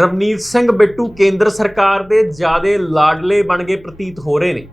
ਰਵਨੀਤ ਸਿੰਘ ਬਿੱਟੂ ਕੇਂਦਰ ਸਰਕਾਰ ਦੇ ਜਿਆਦੇ ਲਾਡਲੇ ਬਣ ਗਏ ਪ੍ਰਤੀਤ ਹੋ ਰਹੇ ਨੇ।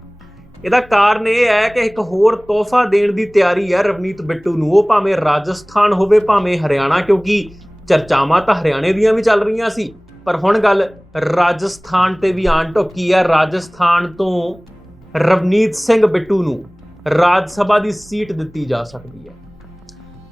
ਇਹਦਾ ਕਾਰਨ ਇਹ ਹੈ ਕਿ ਇੱਕ ਹੋਰ ਤੋਹਫਾ ਦੇਣ ਦੀ ਤਿਆਰੀ ਹੈ ਰਵਨੀਤ ਬਿੱਟੂ ਨੂੰ। ਉਹ ਭਾਵੇਂ ਰਾਜਸਥਾਨ ਹੋਵੇ, ਭਾਵੇਂ ਹਰਿਆਣਾ, ਕਿਉਂਕਿ ਚਰਚਾਵਾਂ ਤਾਂ ਹਰਿਆਣੇ ਦੀਆਂ ਵੀ ਚੱਲ ਰਹੀਆਂ ਸੀ। ਪਰ ਹੁਣ ਗੱਲ ਰਾਜਸਥਾਨ ਤੇ ਵੀ ਆਣ ਢੁੱਕੀ ਹੈ। ਰਾਜਸਥਾਨ ਤੋਂ ਰਵਨੀਤ ਸਿੰਘ ਬਿੱਟੂ ਨੂੰ ਰਾਜ ਸਭਾ ਦੀ ਸੀਟ ਦਿੱਤੀ ਜਾ ਸਕਦੀ ਹੈ।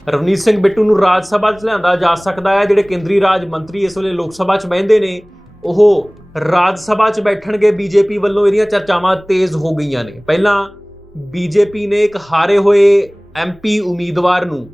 ਰਵਨੀਤ ਸਿੰਘ ਬਿੱਟੂ ਨੂੰ ਰਾਜ ਸਭਾ 'ਚ ਲਿਆਂਦਾ ਜਾ ਸਕਦਾ ਹੈ, ਜਿਹੜੇ ਕੇਂਦਰੀ ਰਾਜ ਮੰਤਰੀ ਇਸ ਵੇਲੇ ਲੋਕ ਸਭਾ 'ਚ ਬਹਿੰਦੇ ਨੇ, ਉਹ ਰਾਜ ਸਭਾ 'ਚ ਬੈਠਣਗੇ, ਬੀਜੇਪੀ ਵੱਲੋਂ ਇਹਦੀਆਂ ਚਰਚਾਵਾਂ ਤੇਜ਼ ਹੋ ਗਈਆਂ ਨੇ। ਪਹਿਲਾਂ ਬੀਜੇਪੀ ਨੇ ਇੱਕ ਹਾਰੇ ਹੋਏ ਐਮਪੀ ਉਮੀਦਵਾਰ ਨੂੰ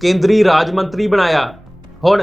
ਕੇਂਦਰੀ ਰਾਜ ਮੰਤਰੀ ਬਣਾਇਆ। ਹੁਣ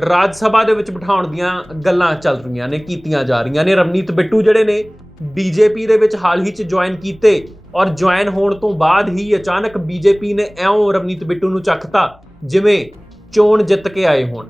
ਰਾਜ ਸਭਾ ਦੇ ਵਿੱਚ ਬਿਠਾਉਣ ਦੀਆਂ ਗੱਲਾਂ ਚੱਲ ਰਹੀਆਂ ਨੇ, ਕੀਤੀਆਂ ਜਾ ਰਹੀਆਂ ਨੇ। ਰਵਨੀਤ ਬਿੱਟੂ ਜਿਹੜੇ ਨੇ, ਬੀਜੇਪੀ ਦੇ ਵਿੱਚ ਹਾਲ ਹੀ 'ਚ ਜੁਆਇਨ ਕੀਤੇ। ਔਰ ਜੁਆਇਨ ਹੋਣ ਤੋਂ ਬਾਅਦ ਹੀ ਅਚਾਨਕ ਬੀਜੇਪੀ ਨੇ ਐਉਂ ਰਵਨੀਤ ਬਿੱਟੂ ਨੂੰ ਚੱਕਤਾ, ਜਿਵੇਂ ਚੋਣ ਜਿੱਤ ਕੇ ਆਏ ਹੋਣ।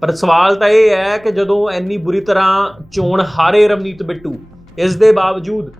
ਪਰ ਸਵਾਲ ਤਾਂ ਇਹ ਹੈ ਕਿ ਜਦੋਂ ਇੰਨੀ ਬੁਰੀ ਤਰ੍ਹਾਂ ਚੋਣ ਹਾਰੇ ਰਵਨੀਤ ਬਿੱਟੂ, ਇਸ ਦੇ ਬਾਵਜੂਦ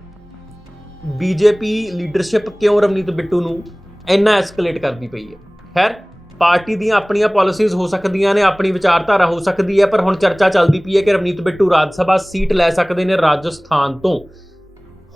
ਬੀਜੇਪੀ ਲੀਡਰਸ਼ਿਪ ਕਿਉਂ ਰਵਨੀਤ ਬਿੱਟੂ ਨੂੰ ਇੰਨਾ ਐਸਕੇਲੇਟ ਕਰਦੀ ਪਈ ਹੈ? ਖੈਰ, ਪਾਰਟੀ ਦੀਆਂ ਆਪਣੀਆਂ ਪਾਲਿਸੀਜ਼ ਹੋ ਸਕਦੀਆਂ ਨੇ, ਆਪਣੀ ਵਿਚਾਰਧਾਰਾ ਹੋ ਸਕਦੀ ਹੈ, ਪਰ ਹੁਣ ਚਰਚਾ ਚੱਲਦੀ ਪਈ ਹੈ ਕਿ ਰਵਨੀਤ ਬਿੱਟੂ ਰਾਜ ਸਭਾ ਸੀਟ ਲੈ ਸਕਦੇ ਨੇ ਰਾਜਸਥਾਨ ਤੋਂ।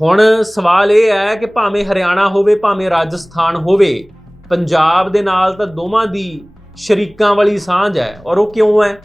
ਹੁਣ ਸਵਾਲ ਇਹ ਹੈ ਕਿ ਭਾਵੇਂ ਹਰਿਆਣਾ ਹੋਵੇ, ਭਾਵੇਂ ਰਾਜਸਥਾਨ ਹੋਵੇ, ਪੰਜਾਬ ਦੇ ਨਾਲ ਤਾਂ ਦੋਵਾਂ ਦੀ ਸ਼ਰੀਕਾਂ ਵਾਲੀ ਸਾਂਝ ਹੈ ਔਰ ਉਹ ਕਿਉਂ ਹੈ?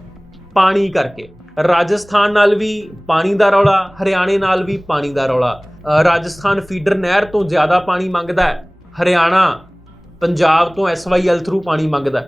ਪਾਣੀ ਕਰਕੇ। ਰਾਜਸਥਾਨ ਨਾਲ ਵੀ ਪਾਣੀ ਦਾ ਰੌਲਾ, ਹਰਿਆਣੇ ਨਾਲ ਵੀ ਪਾਣੀ ਦਾ ਰੌਲਾ। ਰਾਜਸਥਾਨ ਫੀਡਰ ਨਹਿਰ ਤੋਂ ਜ਼ਿਆਦਾ ਪਾਣੀ ਮੰਗਦਾ ਹੈ। ਹਰਿਆਣਾ ਪੰਜਾਬ ਤੋਂ ਐਸਵਾਈਐਲ ਥਰੂ ਪਾਣੀ ਮੰਗਦਾ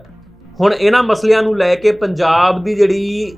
ਹੁਣ ਇਹਨਾਂ ਮਸਲਿਆਂ ਨੂੰ ਲੈ ਕੇ ਪੰਜਾਬ ਦੀ ਜਿਹੜੀ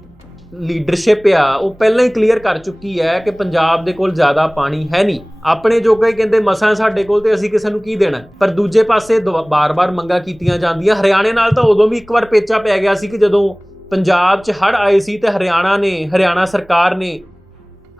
ਲੀਡਰਸ਼ਿਪ ਆ, ਉਹ ਪਹਿਲਾਂ ਹੀ ਕਲੀਅਰ ਕਰ ਚੁੱਕੀ ਹੈ ਕਿ ਪੰਜਾਬ ਦੇ ਕੋਲ ਜ਼ਿਆਦਾ ਪਾਣੀ ਹੈ ਨਹੀਂ। ਆਪਣੇ ਜੋਗਾ ਹੀ ਕਹਿੰਦੇ ਮਸਾਂ ਸਾਡੇ ਕੋਲ ਤੇ ਅਸੀਂ ਕਿਸੇ ਨੂੰ ਕੀ ਦੇਣਾ? ਪਰ ਦੂਜੇ ਪਾਸੇ ਦੁਆ- ਬਾਰ-ਬਾਰ ਮੰਗਾਂ ਕੀਤੀਆਂ ਜਾਂਦੀਆਂ। ਹਰਿਆਣੇ ਨਾਲ ਤਾਂ ਉਦੋਂ ਵੀ ਇੱਕ ਵਾਰ ਪੇਚਾ ਪੈ ਗਿਆ ਸੀ ਕਿ ਜਦੋਂ ਪੰਜਾਬ 'ਚ ਹੜ੍ਹ ਆਏ ਸੀ ਤੇ ਹਰਿਆਣਾ ਨੇ, ਹਰਿਆਣਾ ਸਰਕਾਰ ਨੇ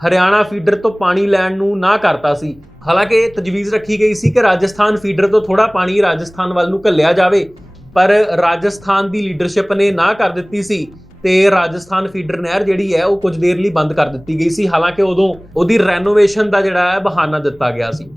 ਹਰਿਆਣਾ ਫੀਡਰ ਤੋਂ ਪਾਣੀ ਲੈਣ ਨੂੰ ਨਾ ਕਰਤਾ ਸੀ। ਹਾਲਾਂਕਿ ਇਹ ਤਜਵੀਜ਼ ਰੱਖੀ ਗਈ ਸੀ ਕਿ ਰਾਜਸਥਾਨ ਫੀਡਰ ਤੋਂ ਥੋੜਾ ਪਾਣੀ ਰਾਜਸਥਾਨ ਵੱਲ ਨੂੰ ਘੱਲਿਆ ਜਾਵੇ, ਪਰ ਰਾਜਸਥਾਨ ਦੀ ਲੀਡਰਸ਼ਿਪ ਨੇ ਨਾ ਕਰ ਦਿੱਤੀ ਸੀ। ਤੇ ਰਾਜਸਥਾਨ ਫੀਡਰ ਨਹਿਰ ਜਿਹੜੀ ਹੈ ਉਹ ਕੁਝ ਦੇਰ ਲਈ ਬੰਦ ਕਰ ਦਿੱਤੀ ਗਈ ਸੀ। ਹਾਲਾਂਕਿ ਉਦੋਂ ਉਹਦੀ ਰੈਨੋਵੇਸ਼ਨ ਦਾ ਜਿਹੜਾ ਹੈ ਬਹਾਨਾ ਦਿੱਤਾ ਗਿਆ ਸੀ।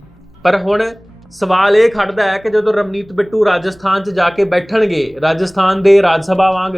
ਪਰ ਹੁਣ ਸਵਾਲ ਇਹ ਖੜਦਾ ਹੈ ਕਿ ਜਦੋਂ ਰਵਨੀਤ ਬਿੱਟੂ ਰਾਜਸਥਾਨ 'ਚ ਜਾ ਕੇ ਬੈਠਣਗੇ, ਰਾਜਸਥਾਨ ਦੇ ਰਾਜ ਸਭਾ ਵਾਂਗ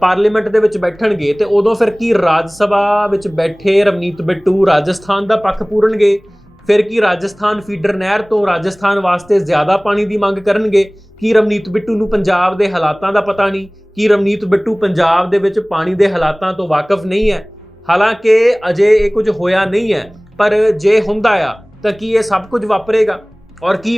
ਪਾਰਲੀਮੈਂਟ ਦੇ ਵਿੱਚ ਬੈਠਣਗੇ, ਤੇ ਉਦੋਂ ਫਿਰ ਕੀ ਰਾਜ ਸਭਾ ਵਿੱਚ ਬੈਠੇ ਰਵਨੀਤ ਬਿੱਟੂ ਰਾਜਸਥਾਨ ਦਾ ਪੱਖ ਪੂਰਨਗੇ? ਫਿਰ ਕੀ ਰਾਜਸਥਾਨ ਫੀਡਰ ਨਹਿਰ ਤੋਂ ਰਾਜਸਥਾਨ ਵਾਸਤੇ ਜ਼ਿਆਦਾ ਪਾਣੀ ਦੀ ਮੰਗ ਕਰਨਗੇ? ਕੀ ਰਵਨੀਤ ਬਿੱਟੂ ਨੂੰ ਪੰਜਾਬ ਦੇ ਹਾਲਾਤਾਂ ਦਾ ਪਤਾ ਨਹੀਂ? ਕੀ ਰਵਨੀਤ ਬਿੱਟੂ ਪੰਜਾਬ ਦੇ ਵਿੱਚ ਪਾਣੀ ਦੇ ਹਾਲਾਤਾਂ ਤੋਂ ਵਾਕਿਫ ਨਹੀਂ ਹੈ? ਹਾਲਾਂਕਿ ਅਜੇ ਇਹ ਕੁਝ ਹੋਇਆ ਨਹੀਂ ਹੈ, ਪਰ ਜੇ ਹੁੰਦਾ ਆ, ਤਾਂ ਕੀ ਇਹ ਸਭ ਕੁਝ ਵਾਪਰੇਗਾ? ਔਰ ਕੀ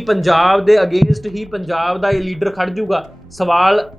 ਪੰਜਾਬ ਦੇ ਅਗੇਂਸਟ ਹੀ ਪੰਜਾਬ ਦਾ ਇਹ ਲੀਡਰ ਖੜ ਜੂਗਾ? ਸਵਾਲ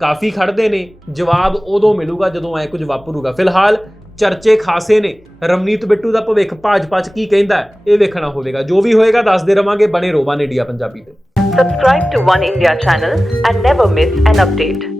ਕਾਫੀ ਖੜਦੇ ਨੇ, ਜਵਾਬ ਉਦੋਂ ਮਿਲੂਗਾ ਜਦੋਂ ਐ ਕੁਝ ਵਾਪਰੂਗਾ। ਫਿਲਹਾਲ ਚਰਚੇ ਖਾਸੇ ਨੇ। ਰਵਨੀਤ ਬਿੱਟੂ ਦਾ ਭਵਿੱਖ ਭਾਜਪਾ ਚ ਕੀ ਕਹਿੰਦਾ ਹੈ, ਇਹ ਵੇਖਣਾ ਹੋਵੇਗਾ। ਜੋ ਵੀ ਹੋਏਗਾ ਦੱਸਦੇ ਰਵਾਂਗੇ ਬਣੇ ਰੋਬਾ ਇੰਡੀਆ ਪੰਜਾਬੀ ਤੇ। Subscribe to One India channel and never miss an update.